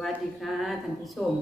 วัสดีค่ะท่านผู้ชม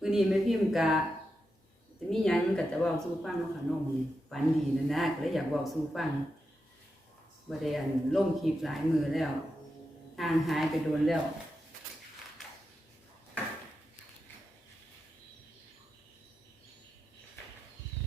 วันนี้แม่พิมพ์กะจะมีหยังก็จะเว้าสู่ฟังเนาะค่ะน้องมือฝันดีนะนะก็เลยอยากเว้าสู่ฟังบ่ได้อันล่มคลิปหลายมือแล้วห่างหายไปโดนแล้ว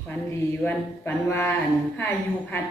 ฝันดีวันฝันว่าอันพายุพัด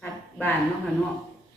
พัดบ้านเนาะค่ะเนาะ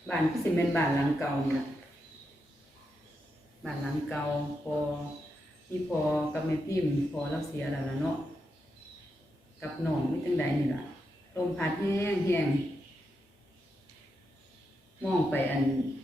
บ้านที่สิเป็นบ้านหลังเก่านี่ล่ะ บ้านหลังเก่าพอที่พอกับแม่พิมพ์พอเราเสียแล้วล่ะเนาะกับน้องไม่จังใดนี่ล่ะลมพัดแห้งแห้งมองไปอัน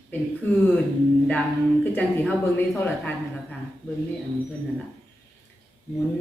เป็นคลื่นดำคือจังที่เฮาเบิ่งในโทรทัศน์นั่นล่ะค่ะเบิ่งในอันเพิ่นนั่นล่ะหมุน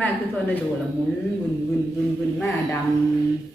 มากคือทอร์นาโดละหมุนวุนวุนวุนวุนมาด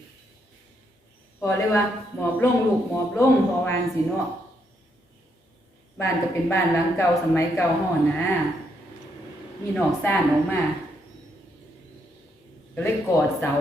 ำพอเลยว่าหมอบลงลูกหมอบลงพอวางสิเนาะ บ้านก็เป็นบ้านหลังเก่าสมัยเก่าห่อนะมีหนอกซ่านออกมาก็เลยกอดเสา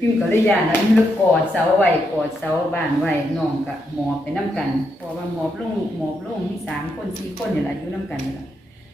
พิมพ์ก็เลยยานแล้วเลยกอดเสาไว้กอดเสาบ้านไว้น้องกับหมอบไปน้ำกันพอว่าหมอบลงหมอบลงมีสามคนสี่คนนี่แหละอยู่น้ำกันนี่แหละ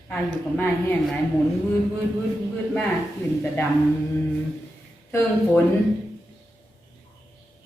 พายุกับมาแห้งหลายหมุนวืดวืดวืดวืดมากขึ้นกระดำเทิงฝน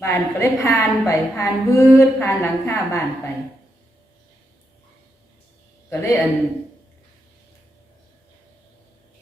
บ้านก็เลยพานไปพานวืดพานหลังคาบ้านไป ก็เลยอัน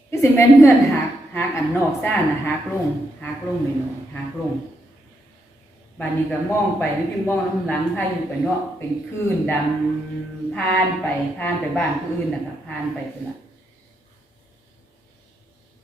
คือสิแม่นเพื่อนหักหักอันนอกซ่านะหักลงหักลงไปหน่อยหักลงบานนี้ก็มองไปไม่พิมมองหลังพายุไปเนาะเป็นคลื่นดำพานไปพานไปบ้านผู้อื่นนะคะพานไปเป็นละ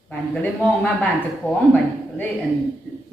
บานก็เลยมองมาบ้านเจ้าของบานก็เลยอัน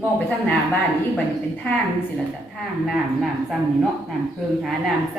มองไปทางหน้าบ้านนี้บานนี้เป็นทางนี่สิละจะทางน้ำน้ำซ้ำนี่เนาะน้ำเพิงหาน้ำใส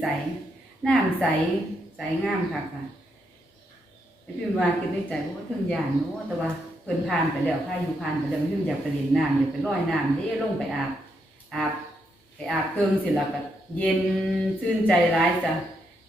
ใส น้ำใสใสงามค่ะค่ะไม่พิมพ์ว่าคิดในใจว่าเทิงยานเนาะแต่ว่าเพิ่นผ่านไปแล้วพาอยุผ่านไปแล้วม่พิมพ์อยากไปเล่นน้ำอยากไปลอยน้ำเด้ลงไปอาบอาบไปอาบเกิงสิแล้วก็เย็นชื่นใจร้ายจ้ะ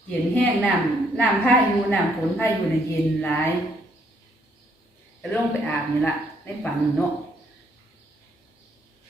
เย็นแห้งน้ำน้ำพาอยุน้ำฝนพาอยุเนี่ยเย็นร้ายก็ลงไปอาบนี่ละในฝันเนาะ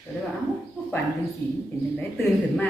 ก็เลยว่าเอ้าว่าฝันเป็นสีเป็นยังไงตื่นขึ้นมา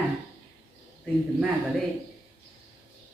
ตื่นขึ้นมาก็เลย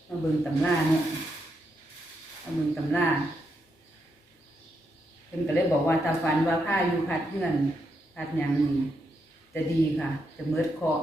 มาเบิ่งตำราเนาะเอามือตำราเพิ่นก็เลยบอกว่าตาฝันว่าผ้าอยู่พัดเพื่อนพัดหยังนี่จะดีค่ะ จะเมิดเคาะ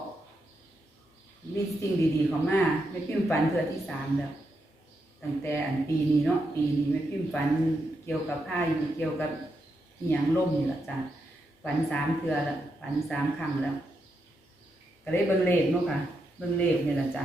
มีสิ่งดีๆเข้ามาไม่พิมพ์ฝันเทือที่สามแล้วตั้งแต่อันปีนี้เนาะปีนี้ไม่พิมพ์ฝันเกี่ยวกับผ้าอยู่เกี่ยวกับหย่างล่มนี่ละจ้ะฝันสามเทือแล้วฝันสามครั้งแล้ว ก็เลยเบิ่งเลขเนาะค่ะ เบิ่งเลขนี่ละจ้ะ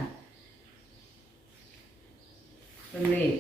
เบิ่งเลข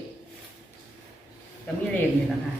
ก็มีเลขนี่แหละค่ะ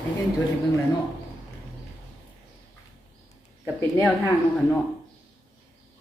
ให้ยื่นจุดให้เบิ่งแล้วเนาะก็เป็นแนวทางเนาะค่ะเนาะ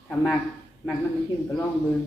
ถ้ามักมักมันไม่พิมพ์ก็ลองเบิ่ง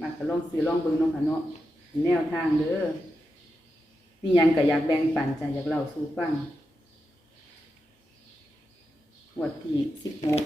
มักก็ลองซื้อลองเบิ่งเนาะค่ะเนาะแนวทางเด้อมีหยังก็อยากแบ่งปันจ้ะอยากเล่าสู่ฟัง วันที่สิบหก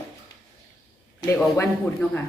เลขออกวันพุธเนาะค่ะ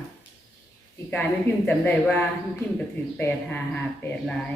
ปีกายไม่พิมพ์จำได้ว่าไม่พิมพ์ก็ถือแปดหาหาแปดหลาย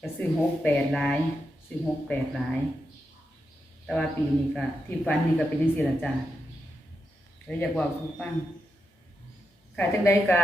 ก็ซื้อหกแปดหลายซื้อหกแปดหลาย แต่ว่าปีนี้ก็ที่ฟันนี่ก็เป็นยังสี่ละจ้ะเลยอยากบอกทุกฟังค่ะจังใดก็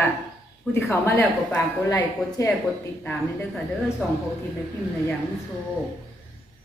ผู้ที่เขามาแล้วก็ฝากกดไลค์กดแชร์กดติดตามนี่เด้อค่ะเด้อสองโพทีไม่พิมพ์ในอย่างมิโชค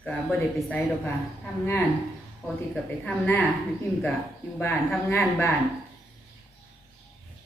ก็บ่ได้ไปไสหรอกค่ะทำงาน พอที่ก็ไปทำหน้าไม่พิมพ์ก็อยู่บ้านทำงานบ้าน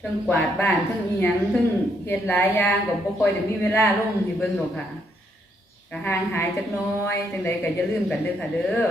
ทั้งกวาดบ้านทั้งอีหยังทั้งเฮ็ดหลายอย่างก็บ่ค่อยได้มีเวลาลงที่เบิ่งหรอกค่ะก็ห่างหายจักน้อยจังใดก็อย่าลืมกันเด้อค่ะเด้อ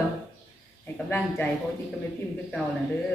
ให้กำลังใจพอที่ก็ไม่พิมพ์คือเก่าล่ะเด้อ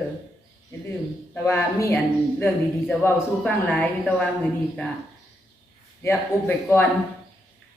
อย่าลืม แต่ว่ามีอันเรื่องดีๆจะเว้าสู่ฟังหลายอยู่แต่ว่ามื้อนี้ก็เดี๋ยวอุบไปก่อน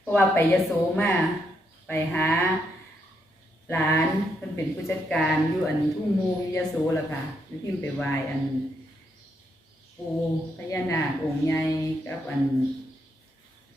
เพราะว่าไปยโสมาไปหา หลานเพิ่นเป็นผู้จัดการอยู่อันทุ่งมูวิยโสล่ะค่ะอยู่พิมพ์ไปไหว้อันปูพญานาคองค์ใหญ่กับอัน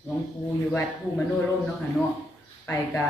หลวงปู่อยู่วัดผู้มโนร่มเนาะค่ะเนาะไปกะ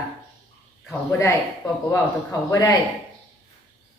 เขาบ่ได้ก็ก็ว้าตัวเขาบ่ได้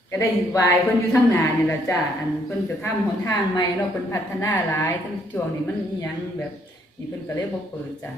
ก็ได้ไหว้เพิ่นอยู่ทางน้านี่ยละจ้าอันเพิ่นจะทำหนทางใหม่เนาะเพิ่นพัฒนาหลายทั้งช่วงนี้มันยังแบบนี่เพิ่นก็เลยบ่เปิดจ้ะ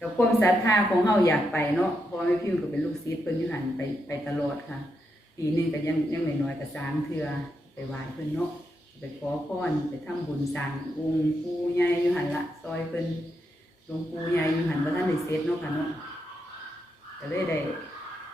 กับความศรัทธาของเฮาอยากไปเนาะเพราะว่าแม่พิมพ์ก็เป็นลูกศิษย์เพิ่นอยู่หันไปไปตลอดค่ะ ปีหนึงก็ยังยังน้อยๆก็สามเทื่อไปไหว้เพิ่นเนาะไปขอพรไปทำบุญสร้างองค์ปู่ใหญ่อยู่หันละซอยเพิ่นหลวงปู่ใหญ่อยู่หันบ่ทันได้เสร็จเนาะค่ะเนาะก็เลยได้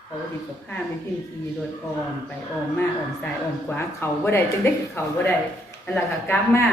เขาติดกับข้าไม่พิมพ์ขี่รถออมไปออมมาออมซ้ายออมขวาเขาบ่ได้จังได้เขาบ่ได้นั่นล่ะค่ะกลับมา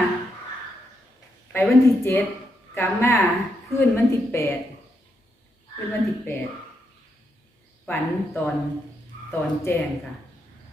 ไปวันที่เจ็ดกลับมาขึ้นวันที่แปด ขึ้นวันที่แปดฝันตอนตอนแจ้งค่ะ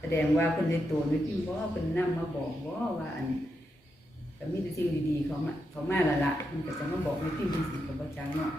แสดงว่าเพิ่นได้ตัวไม่พิมพ์บ่เพิ่นนำมาบอกบ่าว่าอันก็มีแต่สิ่งดีๆเขามาเขามาละละมันก็จะมาบอกไม่พิมพ์เป็นสิ่งกับบ่จังเนาะ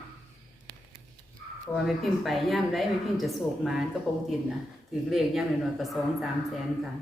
เพราะว่าไม่พิมพ์ไปย่ามใดไม่พิมพ์จะโศกหมานก็ปกตินะถือเลขย่ามน้อยๆก็สองสามแสนค่ะ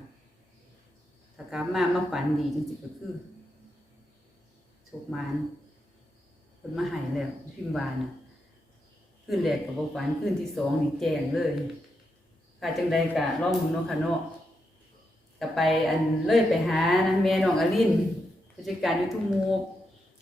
ถ้ากลับมามาฝันดีจริงๆก็คือโชคหมานเพิ่นมาให้แล้วพิมพ์วานะ ขึ้นแรกกับบ่ฝันขึ้นที่สองนี่แจ้งเลย ค่ะจังใดกะล่องเนาะค่ะเนาะก็ไปอันเลยไปหานะแม่น้องอลินผู้จัดการยูทูบมูฟ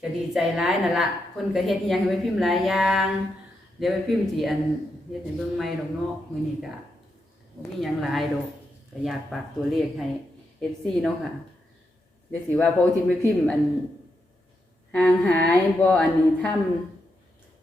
ก็ดีใจร้ายนั่นละคนก็เฮ็ดยังให้ไปพิมพ์หลายอย่างเดี๋ยวไปพิมพ์สิอันเฮ็ดให้เบิ่งใหม่ดอกเนาะมื้อนี้ก็บ่มีหยังหลายดอกก็อยากฝากตัวเลขให้ FC เนาะค่ะเดี๋ยวสิว่าพอที่ไปพิมพ์อันห่างหายบ่อันนี้ทำ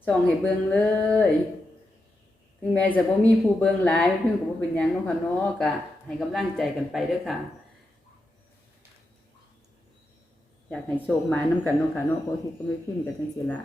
ช่องให้เบิ่งเลย ถึงแม้จะบ่มีผู้เบิ่งหลายเพิ่นก็บ่เป็นหยังเนาะค่ะเนาะก็ให้กำลังใจกันไปเด้อค่ะ อยากให้โชคมานํกันเนาะค่ะเนาะเพราะที่ก็ไม่พิมพ์กันจังซี่ล่ะ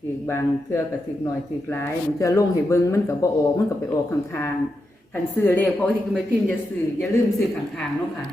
ถือบางเทื่อก็ถือหน่อยถือหลายบางเทื่อลงให้เบิ่งมันก็บ่ออกมันก็ไปออกข้างๆคันซื้อเลขเพราะที่ก็ไม่พิมพ์อย่าซื้ออย่าลืมซื้อข้างๆเนาะค่ะ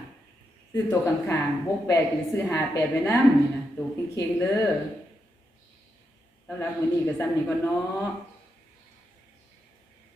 ซื้อตัวข้างๆ6 8ก็ซื้อ5 8ไว้นำนี่นะตัวเค็งๆเด้อ สำหรับมือนี้ก็ซ้ำนี้ก่อนเนาะ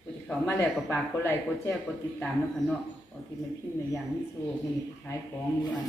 ผู้ที่เขามาแล้วก็ฝากกดไลค์กดแชร์กดติดตามเนาะค่ะเนาะขอที่มันพิมพ์ในอย่างนี้โชคมีขายของอยู่อัน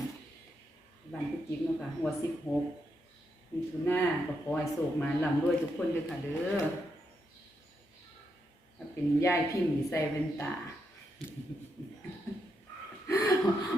บ้านพุจิกเนาะค่ะหัวสิบหกมีทุน่าก็ขอให้โศกมาลำรวยทุกคนเลยค่ะเด้อถ้าเป็นย่ายพิมพ์ใส่เวนตา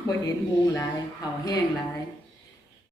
บ่เห็นมูหลายเขาแห้งหลาย